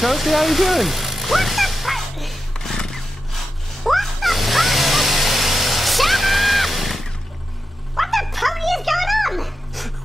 Toasty, how you doing? What the fuck? What the fuck? Shut up! What the pony is going on?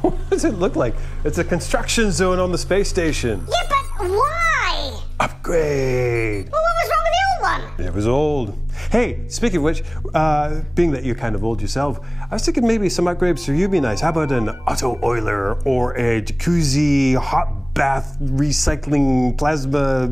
What does it look like? It's a construction zone on the space station. Yeah, but why? Upgrade. Well, what was wrong with the old one? It was old. Hey, speaking of which, uh, being that you're kind of old yourself, I was thinking maybe some upgrades for you would be nice. How about an auto oiler or a jacuzzi, hot bath, recycling plasma?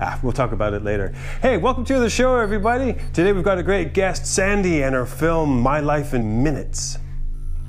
Ah, we'll talk about it later. Hey, welcome to the show, everybody. Today we've got a great guest, Sandy, and her film My Life in Minutes.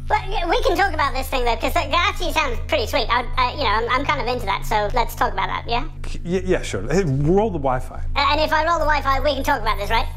But we can talk about this thing though, because that actually sounds pretty sweet. I, uh, you know, I'm, I'm kind of into that, so let's talk about that, yeah? Y- yeah, sure. Hey, roll the Wi-Fi. Uh, and if I roll the Wi-Fi, we can talk about this, right?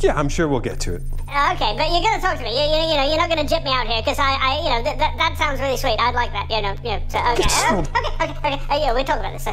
Yeah, I'm sure we'll get to it. Uh, okay, but you're gonna talk to me. You, you, you know, you're not gonna jip me out here, because I, I, you know, th- that that sounds really sweet. I'd like that, you know. You know so, okay, Uh, okay, okay, okay. Uh, yeah, we'll talk about this. So,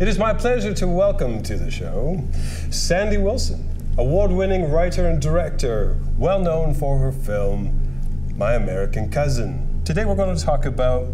It is my pleasure to welcome to the show Sandy Wilson, award winning writer and director, well known for her film My American Cousin. Today we're going to talk about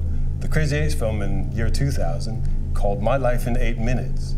the Crazy Eights film in year 2000 called My Life in Eight Minutes.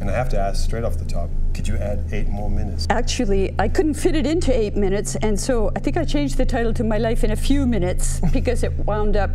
And I have to ask straight off the top could you add eight more minutes? Actually, I couldn't fit it into eight minutes, and so I think I changed the title to My Life in a Few Minutes because it wound up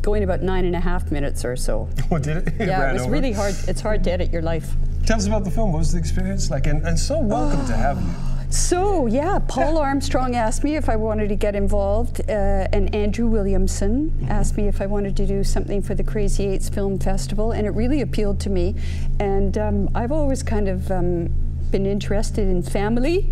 going about nine and a half minutes or so. What did it? Yeah, ran it was over? really hard. It's hard to edit your life. Tell us about the film. What was the experience like? And, and so welcome to have you. So, yeah, Paul Armstrong asked me if I wanted to get involved, uh, and Andrew Williamson asked me if I wanted to do something for the Crazy Eights Film Festival, and it really appealed to me. And um, I've always kind of um, been interested in family,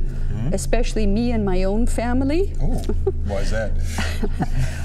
especially me and my own family. Oh, why is that?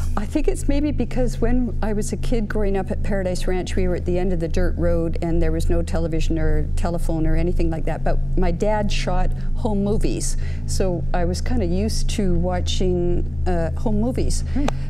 I think it's maybe because when I was a kid growing up at Paradise Ranch, we were at the end of the dirt road and there was no television or telephone or anything like that. But my dad shot home movies. So I was kind of used to watching uh, home movies.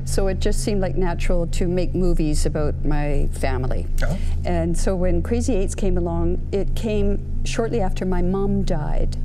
So it just seemed like natural to make movies about my family. Oh. And so when Crazy Eights came along, it came shortly after my mom died.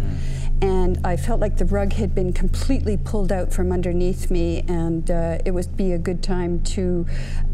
And I felt like the rug had been completely pulled out from underneath me, and uh, it would be a good time to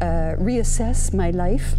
uh, reassess my life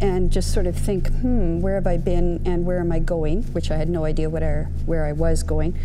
and just sort of think, hmm, where have I been and where am I going? Which I had no idea what I, where I was going.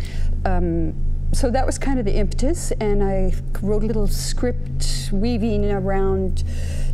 Um, so that was kind of the impetus, and I wrote a little script weaving around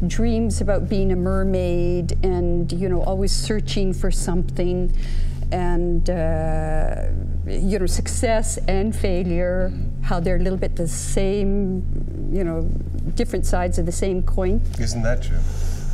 dreams about being a mermaid and, you know, always searching for something and uh, you know success and failure mm-hmm. how they're a little bit the same you know different sides of the same coin Isn't that true?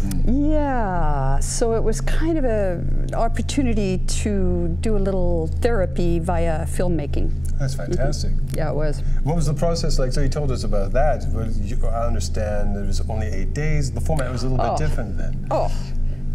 Mm. yeah so it was kind of a an opportunity to do a little therapy via filmmaking That's mm-hmm. fantastic. yeah it was What was the process like? So you told us about that. But you, I understand it was only eight days. The format was a little Oh. bit different then. Oh,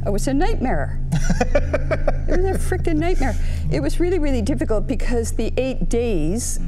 it was a nightmare. it was a freaking nightmare. It was really, really difficult because the eight days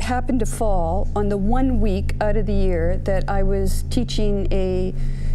happened to fall on the one week out of the year that I was teaching a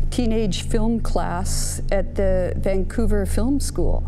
teenage film class at the Vancouver Film School.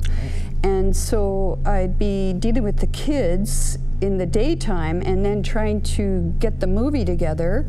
And so I'd be dealing with the kids in the daytime and then trying to get the movie together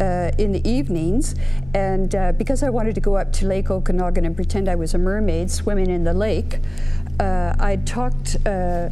uh, in the evenings. And uh, because I wanted to go up to Lake Okanagan and pretend I was a mermaid swimming in the lake, uh, I talked uh,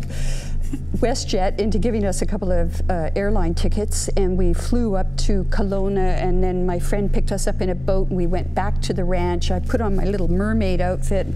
WestJet into giving us a couple of uh, airline tickets, and we flew up to Kelowna. And then my friend picked us up in a boat, and we went back to the ranch. I put on my little mermaid outfit,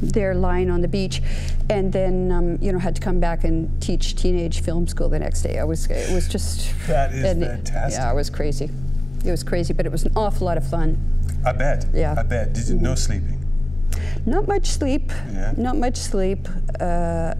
there lying on the beach, and then um, you know had to come back and teach teenage film school the next day. I was it was just That is and fantastic. Yeah, it was crazy. It was crazy, but it was an awful lot of fun. I bet. Yeah. I bet. Did you no sleeping? Not much sleep. Yeah. Not much sleep. Uh,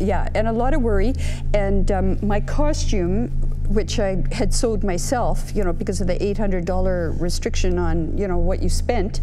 yeah, and a lot of worry. And um, my costume, which I had sewed myself, you know, because of the $800 restriction on, you know, what you spent,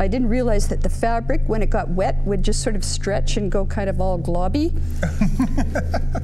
I didn't realize that the fabric, when it got wet, would just sort of stretch and go kind of all globby.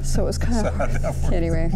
so it was kind So how'd that of, anyway,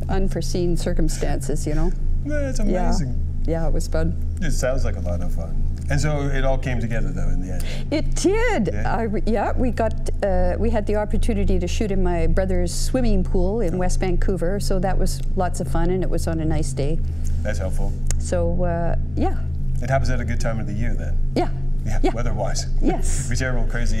unforeseen circumstances, you know. That's Yeah. amazing. Yeah, it was fun. It sounds like a lot of fun. And so it all came together though in the end. It did. Yeah. I yeah, we got uh, we had the opportunity to shoot in my brother's swimming pool in West Vancouver, so that was lots of fun, and it was on a nice day. That's helpful. So uh, yeah, It happens at a good time of the year then. yeah, Yeah, Yeah. weather-wise. Yes. Whichever crazy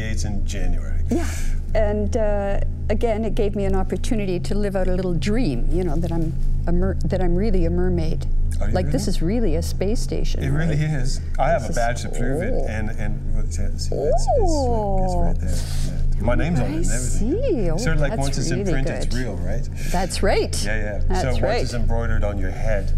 eights in January. yeah. And uh, again, it gave me an opportunity to live out a little dream. You know that I'm a mer- that I'm really a mermaid. Like this is really a space station. It really is. I have a This badge to prove it, and and? See, it's, it's, it's right there. Yeah. My name's on it I and everything. see. Oh, sort of like once it's in really print, it's real, right? That's right. Yeah, yeah. That's so once right. it's embroidered on your head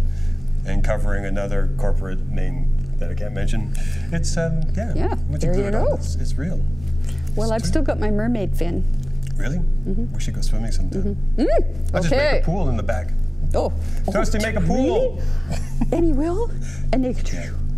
and covering another corporate name that I can't mention, it's um yeah. Yeah, Once there glue you it on. It's, it's real. Well, I've still got my mermaid fin. Really? Mm-hmm. We should go swimming sometime. Mm-hmm. Mm-hmm. I'll just make. A pool in the back. Oh, oh, Toasty, make a pool. and he will, and they.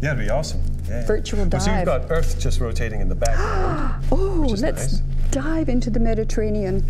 Yeah, it'd be awesome. Yeah. Virtual Well, so you've got Earth just rotating in the background. Oh, let's nice. dive into the Mediterranean.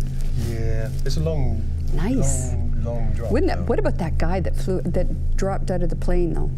yeah, it's a long, Nice. long, long drop. Wouldn't that? though. What about that guy that flew that dropped out of the plane though?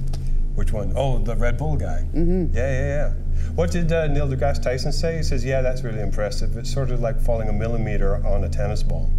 Which one? Oh, the Red Bull guy. Mm-hmm. Yeah, yeah, yeah. What did uh, Neil deGrasse Tyson say? He says, "Yeah, that's really impressive. It's sort of like falling a millimeter on a tennis ball."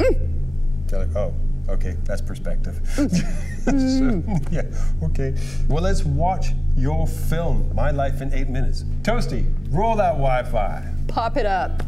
Hmm. They're like, "Oh, okay, that's perspective." Hmm. Hmm. so, yeah, okay. Well, let's watch your film, My Life in Eight Minutes. Toasty, roll that Wi-Fi. Pop it up.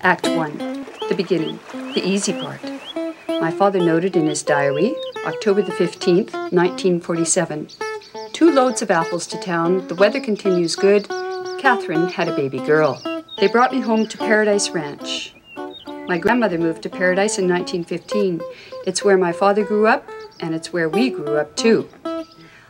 Act 1 The beginning, the easy part. My father noted in his diary, October the 15th, 1947. Two loads of apples to town, the weather continues good. Catherine had a baby girl. They brought me home to Paradise Ranch. My grandmother moved to Paradise in 1915. It's where my father grew up, and it's where we grew up too.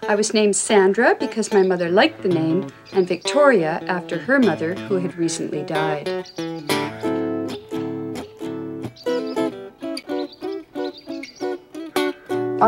I was named Sandra because my mother liked the name, and Victoria after her mother, who had recently died.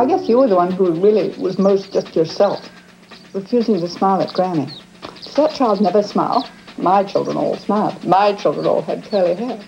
I guess you were the one who really was most just yourself, refusing to smile at Granny. Does that child never smile? My children all smiled. My children all had curly hair.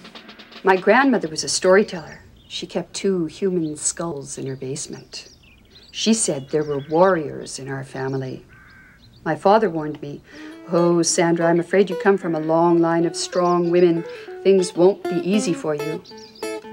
My grandmother was a storyteller. She kept two human skulls in her basement. She said there were warriors in our family. My father warned me, Oh, Sandra, I'm afraid you come from a long line of strong women. Things won't be easy for you.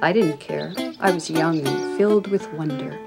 I didn't care. I was young and filled with wonder.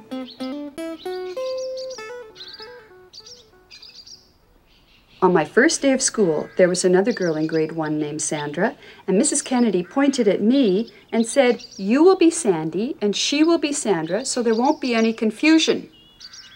On my first day of school, there was another girl in grade one named Sandra, and Mrs. Kennedy pointed at me and said, You will be Sandy, and she will be Sandra, so there won't be any confusion.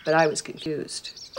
But I was confused.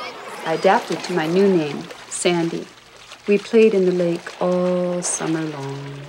I adapted to my new name, Sandy. We played in the lake all summer long.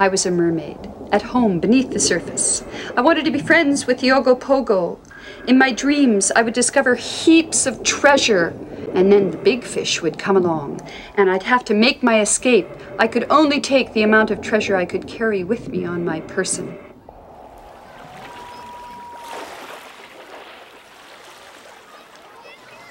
I was a mermaid, at home beneath the surface. I wanted to be friends with Ogopogo. In my dreams, I would discover heaps of treasure, and then the big fish would come along, and I'd have to make my escape. I could only take the amount of treasure I could carry with me on my person.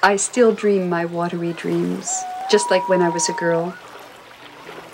I still dream my watery dreams, just like when I was a girl.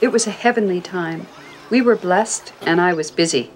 It was a heavenly time. We were blessed, and I was busy.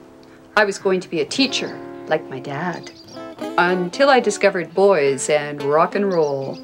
I was going to be a teacher, like my dad, until I discovered boys and rock and roll.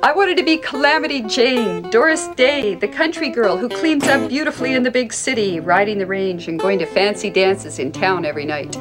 I wanted to be Calamity Jane, Doris Day, the country girl who cleans up beautifully in the big city, riding the range and going to fancy dances in town every night.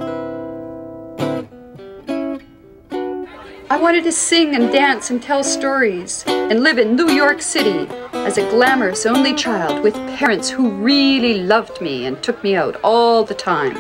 I wanted to sing and dance and tell stories and live in New York City as a glamorous only child with parents who really loved me and took me out all the time.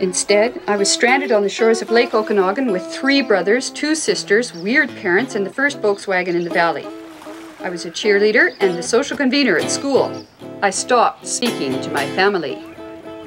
Instead, I was stranded on the shores of Lake Okanagan with three brothers, two sisters, weird parents, and the first Volkswagen in the valley. I was a cheerleader and the social convener at school. I stopped speaking to my family.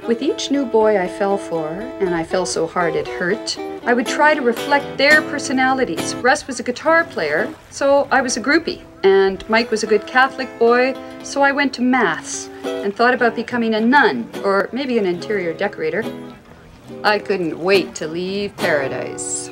With each new boy I fell for, and I fell so hard it hurt, I would try to reflect their personalities. Russ was a guitar player, so I was a groupie. And Mike was a good Catholic boy, so I went to Mass and thought about becoming a nun or maybe an interior decorator. I couldn't wait to leave paradise.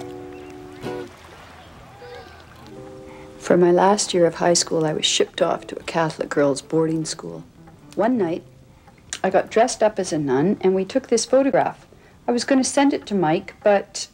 For my last year of high school, I was shipped off to a Catholic girls' boarding school. One night, I got dressed up as a nun and we took this photograph. I was going to send it to Mike, but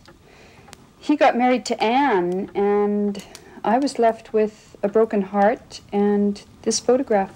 he got married to Anne and I was left with a broken heart and this photograph.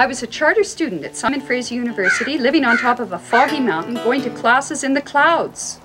I was a charter student at Simon Fraser University, living on top of a foggy mountain, going to classes in the clouds.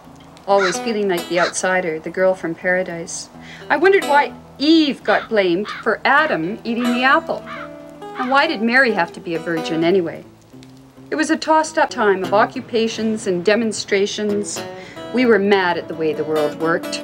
Always feeling like the outsider, the girl from paradise. I wondered why Eve got blamed for Adam eating the apple. And why did Mary have to be a virgin anyway? It was a tossed up time of occupations and demonstrations. We were mad at the way the world worked.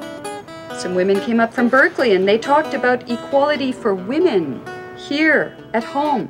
Some women came up from Berkeley and they talked about equality for women here at home.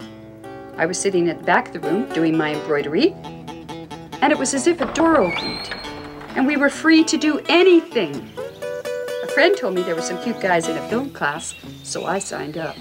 I was sitting at the back of the room doing my embroidery, and it was as if a door opened, and we were free to do anything. A friend told me there were some cute guys in a film class, so I signed up.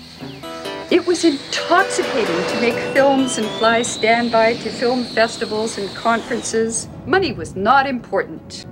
It was intoxicating to make films and fly standby to film festivals and conferences. Money was not important.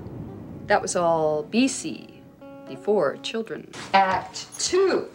That was all BC, before children. Act two.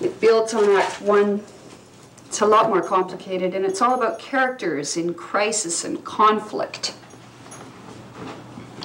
It builds on Act one it's a lot more complicated, and it's all about characters in crisis and conflict.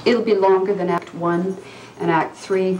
It'll be longer than Act One and Act Three.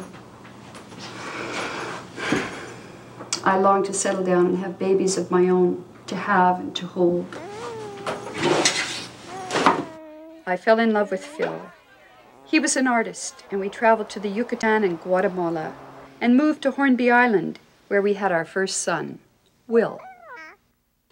I long to settle down and have babies of my own, to have and to hold. I fell in love with Phil. He was an artist, and we traveled to the Yucatan and Guatemala and moved to Hornby Island, where we had our first son, Will.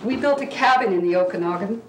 We built a cabin in the Okanagan.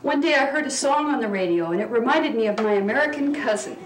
One day I heard a song on the radio and it reminded me of my American cousin.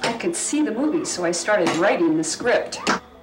I could see the movie, so I started writing the script.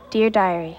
Dear Diary,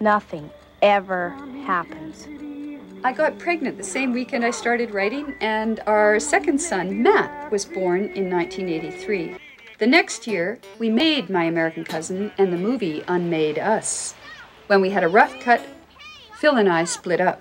nothing ever happens. I got pregnant the same weekend I started writing, and our second son, Matt, was born in 1983. The next year, we made My American Cousin, and the movie unmade us. When we had a rough cut, Phil and I split up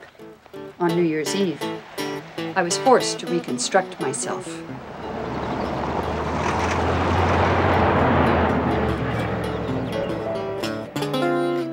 on New Year's Eve. I was forced to reconstruct myself.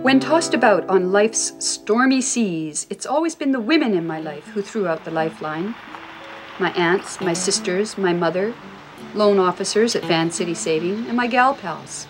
When tossed about on life's stormy seas, it's always been the women in my life who threw out the lifeline. My aunts, my sisters, my mother, loan officers at Vancity Saving, and my gal pals.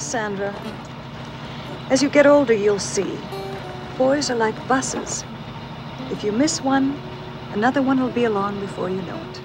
Sandra. As you get older, you'll see. Boys are like buses. If you miss one, another one will be along before you know it.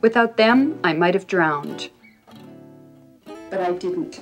Without them, I might have drowned. But I didn't.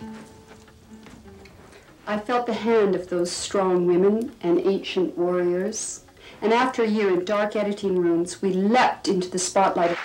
I felt the hand of those strong women and ancient warriors. And after a year in dark editing rooms, we leapt into the spotlight.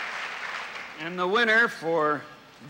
And the winner for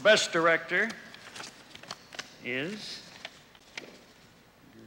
Best Director is.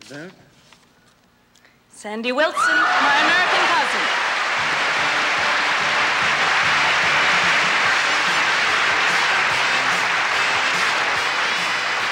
That? Sandy Wilson, my American cousin.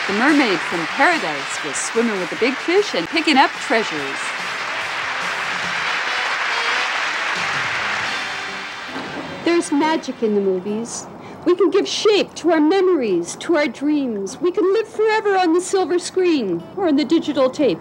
The mermaid from paradise was swimming with the big fish and picking up treasures. There's magic in the movies. We can give shape to our memories, to our dreams. We can live forever on the silver screen or on the digital tape.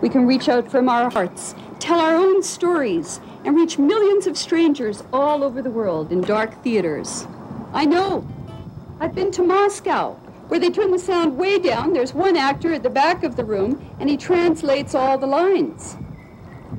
We can reach out from our hearts, tell our own stories, and reach millions of strangers all over the world in dark theaters. I know. I've been to Moscow, where they turn the sound way down. There's one actor at the back of the room, and he translates all the lines.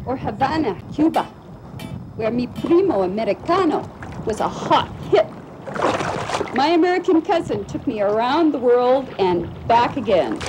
Or Havana, Cuba, where Mi Primo Americano was a hot. My American cousin took me around the world and back again.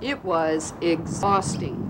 It was exhausting.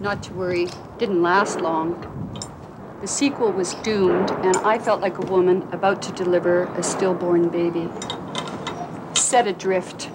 Not to worry, didn't last long. The sequel was doomed, and I felt like a woman about to deliver a stillborn baby. Set adrift,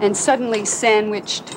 and suddenly sandwiched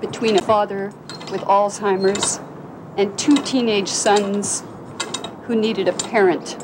between a father with Alzheimer's and two teenage sons who needed a parent.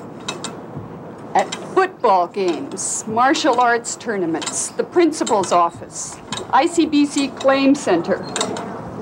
At football games, martial arts tournaments, the principal's office, ICBC Claim Center,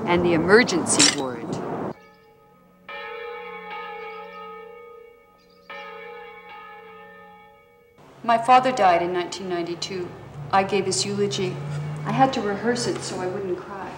and the emergency ward. My father died in 1992. I gave his eulogy. I had to rehearse it so I wouldn't cry.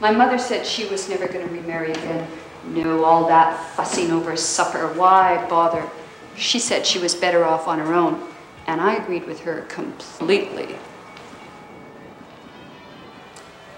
My mother said she was never going to remarry again. No, all that fussing over supper, why bother? She said she was better off on her own, and I agreed with her completely.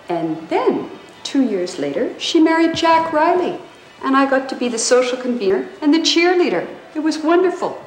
And then, two years later, she married Jack Riley, and I got to be the social convener and the cheerleader. It was wonderful.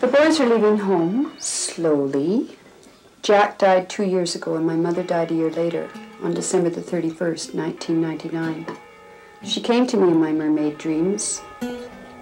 The boys are leaving home slowly. Jack died two years ago, and my mother died a year later, on December the 31st, 1999. She came to me in my mermaid dreams,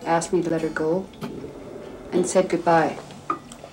asked me to let her go, and said goodbye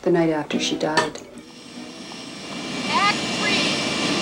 the night after she died. Act three.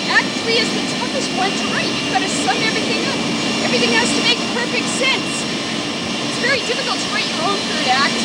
Act three is the toughest one to write. You've got to sum everything up. Everything has to make perfect sense. It's very difficult to write your own third act.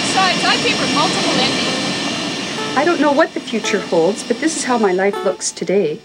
Besides, I favor multiple endings. I don't know what the future holds, but this is how my life looks today.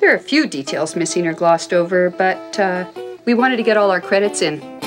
There are a few details missing or glossed over, but uh, we wanted to get all our credits in.